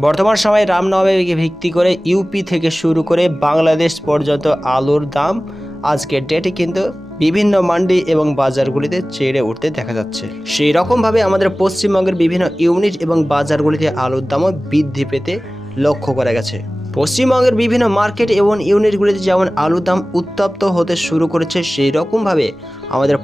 বর্তমান সময়ে রামনবমীকে ভিত্তি করে ইউপি থেকে শুরু করে বাংলাদেশ পর্যন্ত আলুর দাম আজকের ডেটে কিন্তু বিভিন্ন মান্ডি এবং বাজারগুলিতে চেড়ে উঠতে দেখা যাচ্ছে। সেই রকমভাবে আমাদের পশ্চিমবঙ্গের বিভিন্ন ইউনিট এবং বাজারগুলিতে আলুর দামও বৃদ্ধি পেতে লক্ষ্য করা গেছে। পশ্চিমবঙ্গের বিভিন্ন মার্কেট এবং ইউনিটগুলিতে যেমন আলুর দাম উত্তপ্ত হতে শুরু করেছে সেই রকমভাবে আমাদের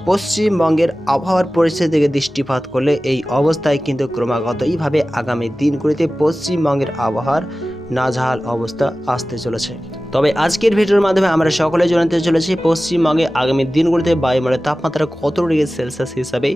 পশ্চিমবঙ্গের আবহাওয়ার পরিস্থিতি থেকে দৃষ্টিপাত করলে এই অবস্থায় কিন্তু ক্রমাগতইভাবে আগামী দিনগুলিতে পশ্চিমবঙ্গের আবহাওয়ার নাজহাল অবস্থা আসতে চলেছে। তবে আজকের ভিডিওর মাধ্যমে আমরা সকলে জানাতে চলেছি, পশ্চিমবঙ্গে আগামী দিনগুলিতে বায়ুমণ্ডলের তাপমাত্রা কত ডিগ্রি সেলসিয়াস হিসাবে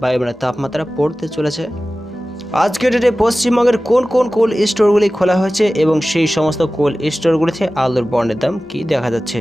বায়ুমণ্ডলের তাপমাত্রা পড়তে চলেছে। আজকের ডেটে পশ্চিমবঙ্গের কোন কোন কোল্ড স্টোরগুলি খোলা হয়েছে এবং সেই সমস্ত কোল্ড স্টোরগুলিতে আলুর বন্ডের দাম কি দেখা যাচ্ছে?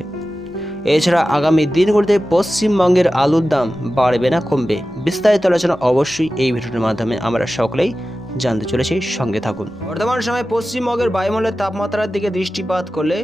এছাড়া আগামী দিনগুলিতে পশ্চিমবঙ্গের আলুর দাম বাড়বে না, কমবে? বিস্তারিত আলোচনা অবশ্যই এই ভিডিওর মাধ্যমে আমরা সকলেই জানতে চলেছি, সঙ্গে থাকুন। বর্তমান সময়ে পশ্চিমবঙ্গের বায়ুমণ্ডলের তাপমাত্রার দিকে দৃষ্টিপাত করলে,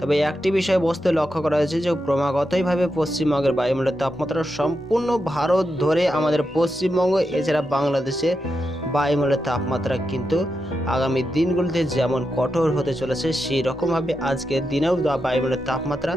তবে একটি বিষয় বসতে লক্ষ্য করা হয়েছে যে ক্রমাগতইভাবে পশ্চিমবঙ্গের বায়ুমণ্ডলের তাপমাত্রা সম্পূর্ণ ভারত ধরে আমাদের পশ্চিমবঙ্গ, এছাড়া বাংলাদেশে বায়ুমণ্ডলের তাপমাত্রা কিন্তু আগামী দিনগুলিতে যেমন কঠোর হতে চলেছে সেই রকমভাবে আজকের দিনেও বা বায়ুমণ্ডলের তাপমাত্রা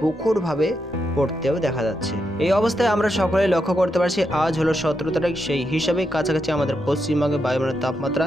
প্রখরভাবে পড়তেও দেখা যাচ্ছে। এই অবস্থায় আমরা সকলে লক্ষ্য করতে পারছি, আজ হলো সতেরো তারিখ, সেই হিসাবে কাছাকাছি আমাদের পশ্চিমবঙ্গে বায়ুমণ্ডলের তাপমাত্রা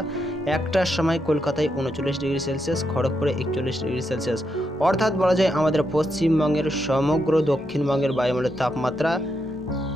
একটার সময় কলকাতায় উনচল্লিশ ডিগ্রি সেলসিয়াস, খড়গপুরে একচল্লিশ ডিগ্রি সেলসিয়াস। অর্থাৎ বলা যায় আমাদের পশ্চিমবঙ্গের সমগ্র দক্ষিণবঙ্গের বায়ুমণ্ডলের তাপমাত্রা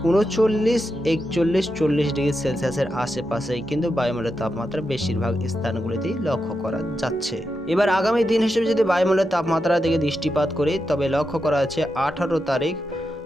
উনচল্লিশ, একচল্লিশ, চল্লিশ ডিগ্রি সেলসিয়াসের আশেপাশেই কিন্তু বায়ুমণ্ডলের তাপমাত্রা বেশিরভাগ স্থানগুলিতেই লক্ষ্য করা যাচ্ছে। এবার আগামী দিন হিসেবে যদি বায়ুমণ্ডলের তাপমাত্রার দিকে দৃষ্টিপাত করি, তবে লক্ষ্য করা আছে আঠারো তারিখ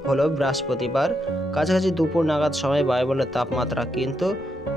হলো বৃহস্পতিবার। কাছাকাছি দুপুর নাগাদ সময় বায়ুমণ্ডলের তাপমাত্রা কিন্তু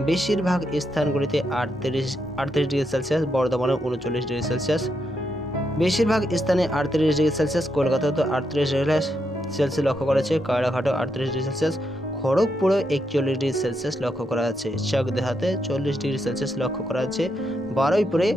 বেশিরভাগ স্থানগুলিতে আটত্রিশ আটত্রিশ ডিগ্রি সেলসিয়াস বর্ধমানে উনচল্লিশ ডিগ্রি সেলসিয়াস। বেশিরভাগ স্থানে আটত্রিশ ডিগ্রি সেলসিয়াস কলকাতায় তো আটত্রিশ ডিগ্রি সেলসিয়াস লক্ষ্য করা যাচ্ছে কয়লাঘাটও আটত্রিশ ডিগ্রি সেলসিয়াস খড়গপুরে একচল্লিশ ডিগ্রি সেলসিয়াস লক্ষ্য করা যাচ্ছে। চকদেহাতে চল্লিশ ডিগ্রি সেলসিয়াস লক্ষ্য করা যাচ্ছে। বারুইপুরে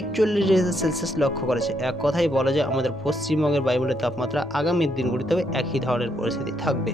একচল্লিশ ডিগ্রি সেলসিয়াস লক্ষ্য করেছে এক কথাই বলা যায়, আমাদের পশ্চিমবঙ্গের বায়ুমণ্ডলের তাপমাত্রা আগামী দিনগুলিতেও একই ধরনের পরিস্থিতি থাকবে।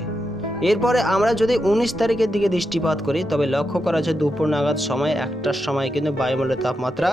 এরপরে আমরা যদি উনিশ তারিখের দিকে দৃষ্টিপাত করি, তবে লক্ষ্য করা যাচ্ছে দুপুর নাগাদ সময়, একটার সময় কিন্তু বায়ুমণ্ডলের তাপমাত্রা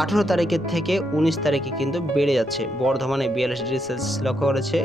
আঠেরো তারিখের থেকে উনিশ তারিখে কিন্তু বেড়ে যাচ্ছে। বর্ধমানে বিয়াল্লিশ ডিগ্রি সেলসিয়াস লক্ষ্য করেছে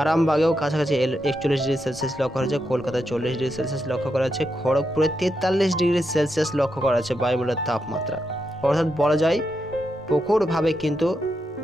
আরামবাগেও কাছাকাছি একচল্লিশ ডিগ্রি সেলসিয়াস লক্ষ্য করা যাচ্ছে। কলকাতায় চল্লিশ ডিগ্রি সেলসিয়াস লক্ষ্য করা যাচ্ছে। খড়গপুরে তেতাল্লিশ ডিগ্রি সেলসিয়াস লক্ষ্য করা যাচ্ছে বায়ুমণ্ডলের তাপমাত্রা। অর্থাৎ বলা যায়, প্রখরভাবে কিন্তু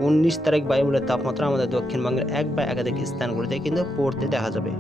উনিশ তারিখ বায়ুমণ্ডলের তাপমাত্রা আমাদের দক্ষিণবঙ্গের এক বা একাধিক স্থানগুলিতে কিন্তু পড়তে দেখা যাবে।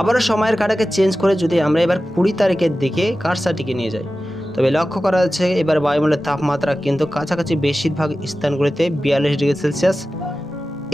আবারও সময়ের কাটাকে চেঞ্জ করে যদি আমরা এবার কুড়ি তারিখের দিকে কারসাটিকে নিয়ে যাই, তবে লক্ষ্য করা যাচ্ছে এবার বায়ুমণ্ডলের তাপমাত্রা কিন্তু কাছাকাছি বেশিরভাগ স্থানগুলিতে বিয়াল্লিশ ডিগ্রি সেলসিয়াস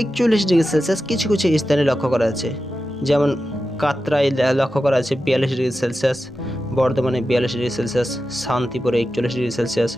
একচল্লিশ ডিগ্রি সেলসিয়াস কিছু কিছু স্থানে লক্ষ্য করা যাচ্ছে যেমন কাতরায় লক্ষ্য করা আছে বিয়াল্লিশ ডিগ্রি সেলসিয়াস, বর্ধমানে বিয়াল্লিশ ডিগ্রি সেলসিয়াস, শান্তিপুরে একচল্লিশ ডিগ্রি সেলসিয়াস,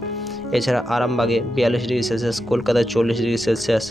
এছাড়া আরামবাগে বিয়াল্লিশ ডিগ্রি সেলসিয়াস, কলকাতায় চল্লিশ ডিগ্রি সেলসিয়াস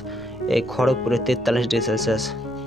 এই খড়গপুরে তেতাল্লিশ ডিগ্রি সেলসিয়াস,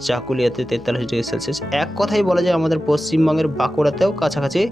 চাকুলিয়াতে তেতাল্লিশ ডিগ্রি সেলসিয়াস। এক কথাই বলা যায় আমাদের পশ্চিমবঙ্গের বাঁকুড়াতেও কাছাকাছি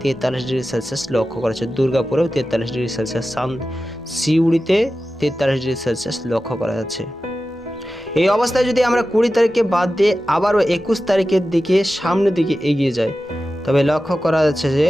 তেতাল্লিশ ডিগ্রি সেলসিয়াস লক্ষ্য করা যাচ্ছে দুর্গাপুরেও তেতাল্লিশ ডিগ্রি সেলসিয়াস, সান সিউড়িতে তেতাল্লিশ ডিগ্রি সেলসিয়াস লক্ষ্য করা যাচ্ছে। এই অবস্থায় যদি আমরা কুড়ি তারিখকে বাদ দিয়ে আবারও একুশ তারিখের দিকে সামনের দিকে এগিয়ে যাই, তবে লক্ষ্য করা যাচ্ছে যে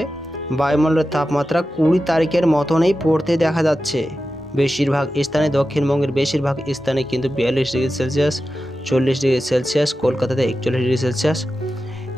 বায়ুমণ্ডলের তাপমাত্রা কুড়ি তারিখের মতনই পড়তে দেখা যাচ্ছে। বেশিরভাগ স্থানে দক্ষিণবঙ্গের বেশিরভাগ স্থানে কিন্তু বিয়াল্লিশ ডিগ্রি সেলসিয়াস, চল্লিশ ডিগ্রি সেলসিয়াস, কলকাতাতে একচল্লিশ ডিগ্রি সেলসিয়াস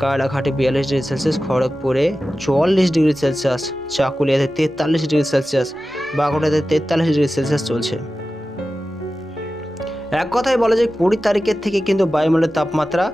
কায়লাঘাটে বিয়াল্লিশ ডিগ্রি সেলসিয়াস, খড়গপুরে চুয়াল্লিশ ডিগ্রি সেলসিয়াস, চাকুলিয়াতে তেতাল্লিশ ডিগ্রি সেলসিয়াস, বাঁকুড়াতে তেতাল্লিশ ডিগ্রি সেলসিয়াস চলছে। এক কথায় বলা যায় কুড়ি তারিখের থেকে কিন্তু বায়ুমণ্ডলের তাপমাত্রা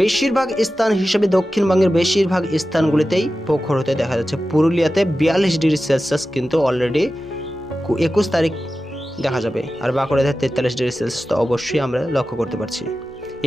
বেশিরভাগ স্থান হিসেবে দক্ষিণবঙ্গের বেশিরভাগ স্থানগুলিতেই প্রখর হতে দেখা যাচ্ছে। পুরুলিয়াতে বিয়াল্লিশ ডিগ্রি সেলসিয়াস কিন্তু অলরেডি একুশ তারিখ দেখা যাবে আর বাঁকুড়াতে তেতাল্লিশ ডিগ্রি সেলসিয়াস তো অবশ্যই আমরা লক্ষ্য করতে পারছি।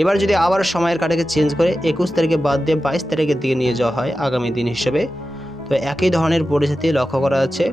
এবার যদি আবার সময়ের কাটাকে চেঞ্জ করে, একুশ তারিখে বাদ দিয়ে বাইশ তারিখের দিকে নিয়ে যাওয়া হয় আগামী দিন হিসেবে, তো একই ধরনের পরিস্থিতি লক্ষ্য করা যাচ্ছে।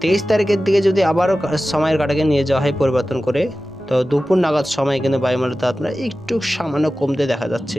তেইশ তারিখের দিকে যদি আবারও সময়ের কাটাকে নিয়ে যাওয়া হয় পরিবর্তন করে তো দুপুর নাগাদ সময় কিন্তু বায়ুমণ্ডলের তাপমাত্রা একটু সামান্য কমতে দেখা যাচ্ছে।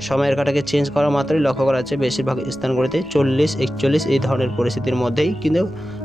সময়ের কাটাকে চেঞ্জ করা মাত্রই লক্ষ্য করা যাচ্ছে বেশিরভাগ স্থানগুলিতে চল্লিশ, একচল্লিশ এই ধরনের পরিস্থিতির মধ্যেই কিন্তু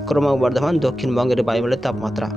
ক্রমবর্ধমান দক্ষিণবঙ্গের বায়ুমণ্ডলের তাপমাত্রা।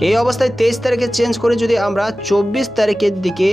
এই অবস্থায় তেইশ তারিখে চেঞ্জ করে যদি আমরা চব্বিশ তারিখের দিকে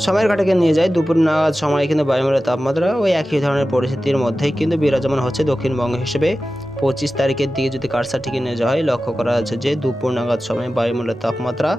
সময়ের ঘাটাকে নিয়ে যায়। দুপুর নাগাদ সময় কিন্তু বায়ুমণ্ডলের তাপমাত্রা ওই একই ধরনের পরিস্থিতির মধ্যেই কিন্তু বিরাজমান হচ্ছে দক্ষিণবঙ্গ হিসেবে। পঁচিশ তারিখের দিকে যদি কারসারটিকে নিয়ে যাওয়া হয়, লক্ষ্য করা যাচ্ছে যে দুপুর নাগাদ সময় বায়ুমণ্ডলের তাপমাত্রা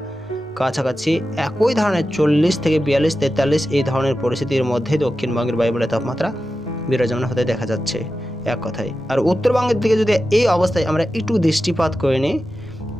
কাছাকাছি একই ধরনের চল্লিশ থেকে বিয়াল্লিশ, তেতাল্লিশ এই ধরনের পরিস্থিতির মধ্যে দক্ষিণবঙ্গের বায়ুমণ্ডলের তাপমাত্রা বিরাজমান হতে দেখা যাচ্ছে। এক কথায়। আর উত্তরবঙ্গের দিকে যদি এই অবস্থায় আমরা একটু দৃষ্টিপাত করে নিই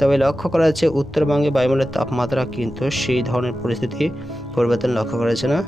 তবে লক্ষ্য করা যাচ্ছে উত্তরবঙ্গে বায়ুমণ্ডলের তাপমাত্রা কিন্তু সেই ধরনের পরিস্থিতি পরিবর্তন লক্ষ্য করা না।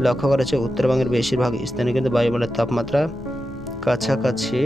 লক্ষ্য করা যাচ্ছে উত্তরবঙ্গের বেশিরভাগ স্থানে কিন্তু বায়ুমণ্ডলের তাপমাত্রা কাছাকাছি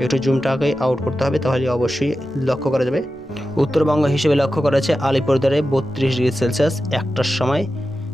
একটু জুমটাকে আউট করতে হবে, তাহলে অবশ্যই লক্ষ্য করা যাবে। উত্তরবঙ্গ হিসেবে লক্ষ্য করা যাচ্ছে আলিপুরদুয়ারে বত্রিশ ডিগ্রি সেলসিয়াস, একটার সময়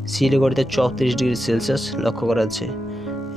শিলিগুড়িতে চৌত্রিশ ডিগ্রি সেলসিয়াস লক্ষ্য করা যাচ্ছে।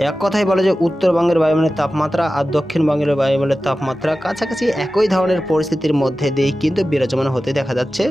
এক কথাই বলা যে উত্তরবঙ্গের বায়ুমণ্ডলের তাপমাত্রা আর দক্ষিণবঙ্গের বায়ুমণ্ডলের তাপমাত্রা কাছাকাছি একই ধরনের পরিস্থিতির মধ্যে দিয়েই কিন্তু বিরাজমান হতে দেখা যাচ্ছে।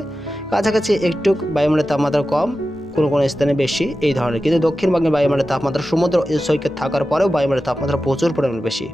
কাছাকাছি একটু বায়ুমণ্ডলের তাপমাত্রা কম, কোনো কোনো স্থানে বেশি, এই ধরনের। কিন্তু দক্ষিণবঙ্গের বায়ুমণ্ডলের তাপমাত্রা সমুদ্র সৈকত থাকার পরেও বায়ুমণ্ডলের তাপমাত্রা প্রচুর পরিমাণে বেশি।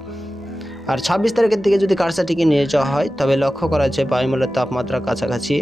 আর ছাব্বিশ তারিখের দিকে যদি কারসাটিকে নিয়ে যাওয়া হয়, তবে লক্ষ্য করা যায় বায়ুমণ্ডলের তাপমাত্রা কাছাকাছি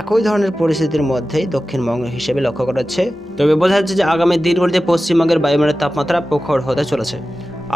একই ধরনের পরিস্থিতির মধ্যেই দক্ষিণবঙ্গ হিসেবে লক্ষ্য করা যাচ্ছে তবে বোঝা যাচ্ছে যে আগামী দিনগুলিতে পশ্চিমবঙ্গের বায়ুমণ্ডলের তাপমাত্রা প্রখর হতে চলেছে।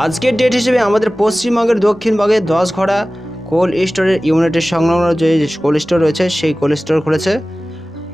আজকের ডেট হিসেবে আমাদের পশ্চিমবঙ্গের দক্ষিণবঙ্গে দশ ঘোড়া কোল্ড স্টোরের ইউনিটের সংলগ্ন যে কোল্ড স্টোর রয়েছে, সেই কোল্ড স্টোর খুলেছে।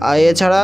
আর এছাড়া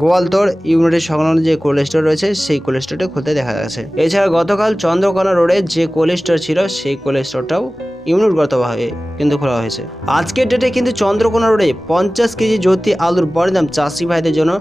গোয়ালতোর ইউনিটের সংলগ্ন যে কোল্ড স্টোর রয়েছে, সেই কোল্ড স্টোরটা খুলতে দেখা গেছে। এছাড়া গতকাল চন্দ্রকোনা রোডে যে কোল্ড স্টোর ছিল, সেই কোল্ড স্টোরটাও ইউনিটগতভাবে কিন্তু খোলা হয়েছে। আজকের ডেটে কিন্তু চন্দ্রকোনা রোডে পঞ্চাশ কেজি জ্যোতি আলুর বড় দাম চাষি ভাইদের জন্য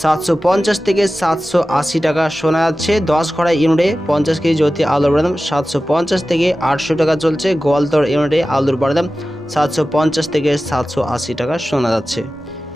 সাতশো পঞ্চাশ থেকে সাতশো আশি টাকা শোনা যাচ্ছে। দশ খড়া ইউনিটে পঞ্চাশ কেজি জ্যোতি আলুর বড় দাম সাতশো পঞ্চাশ থেকে আটশো টাকা চলছে। গোয়ালতর ইউনিটে আলুর বড় দাম সাতশো পঞ্চাশ থেকে সাতশো আশি টাকা শোনা যাচ্ছে।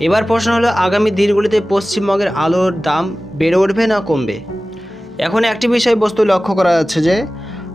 এবার প্রশ্ন হলো, আগামী দিনগুলিতে পশ্চিমবঙ্গের আলুর দাম বেড়ে উঠবে না কমবে? এখন একটি বিষয় বস্তু লক্ষ্য করা যাচ্ছে যে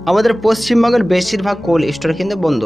আমাদের পশ্চিমবঙ্গের বেশিরভাগ কোল্ড স্টোর কিন্তু বন্ধ।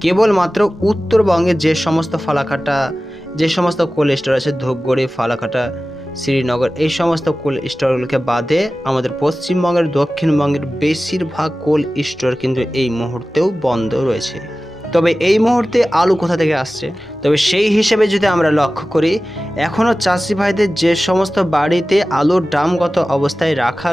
কেবলমাত্র উত্তরবঙ্গে যে সমস্ত ফালাকাটা, যে সমস্ত কোল্ড স্টোর আছে, ধূপগুড়ি, ফালাকাটা, শ্রীনগর, এই সমস্ত কোল্ড স্টোরগুলোকে বাদে আমাদের পশ্চিমবঙ্গের, দক্ষিণবঙ্গের বেশিরভাগ কোল্ড স্টোর কিন্তু এই মুহূর্তেও বন্ধ রয়েছে। তবে এই মুহূর্তে আলু কোথা থেকে আসছে? তবে সেই হিসেবে যদি আমরা লক্ষ্য করি এখনও চাষি ভাইদের যে সমস্ত বাড়িতে আলুর দামগত অবস্থায় রাখা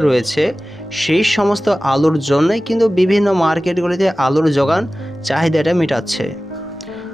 রয়েছে, সেই সমস্ত আলুর জন্যই কিন্তু বিভিন্ন মার্কেটগুলিতে আলুর যোগান চাহিদাটা মেটাচ্ছে।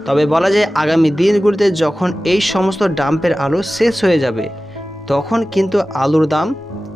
তবে বলা যায়, আগামী দিনগুলিতে যখন এই সমস্ত ডাম্পের আলু শেষ হয়ে যাবে, তখন কিন্তু আলুর দাম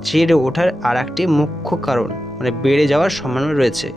চেড়ে ওঠার আর একটি মুখ্য কারণ মানে বেড়ে যাওয়ার সম্ভাবনা রয়েছে।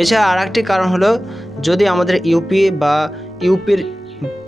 এছাড়া আর একটি কারণ হলো, যদি আমাদের ইউপি বা ইউপির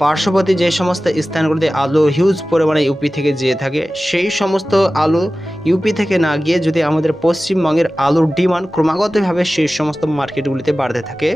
পার্শ্ববর্তী যে সমস্ত স্থানগুলিতে আলু হিউজ পরিমাণে ইউপি থেকে যেয়ে থাকে, সেই সমস্ত আলু ইউপি থেকে না গিয়ে যদি আমাদের পশ্চিমবঙ্গের আলুর ডিমান্ড ক্রমাগতভাবে সেই সমস্ত মার্কেটগুলিতে বাড়তে থাকে,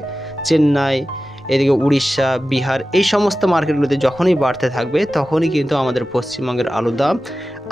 চেন্নাই, এদিকে উড়িষ্যা, বিহার, এই সমস্ত মার্কেটগুলিতে যখনই বাড়তে থাকবে, তখনই কিন্তু আমাদের পশ্চিমবঙ্গের আলুর দাম,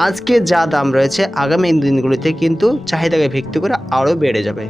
আজকে যা দাম রয়েছে, আগামী দিনগুলিতে কিন্তু চাহিদাকে ভিত্তি করে আরও বেড়ে যাবে।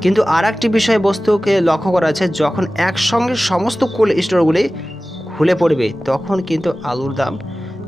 কিন্তু আর একটি বিষয় বস্তুকে লক্ষ্য করা আছে যখন একসঙ্গে সমস্ত কোল্ড স্টোরগুলি খুলে পড়বে, তখন কিন্তু আলুর দাম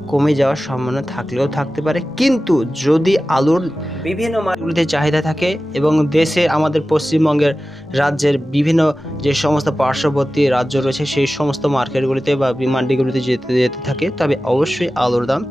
কমে যাওয়ার সম্ভাবনা থাকলেও থাকতে পারে। কিন্তু যদি আলুর বিভিন্ন মার্কেটগুলিতে চাহিদা থাকে এবং দেশে আমাদের পশ্চিমবঙ্গের রাজ্যের বিভিন্ন যে সমস্ত পার্শ্ববর্তী রাজ্য রয়েছে, সেই সমস্ত মার্কেটগুলিতে বা মান্ডিগুলিতে যেতে যেতে থাকে, তবে অবশ্যই আলুর দাম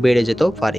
বেড়ে যেতেও পারে।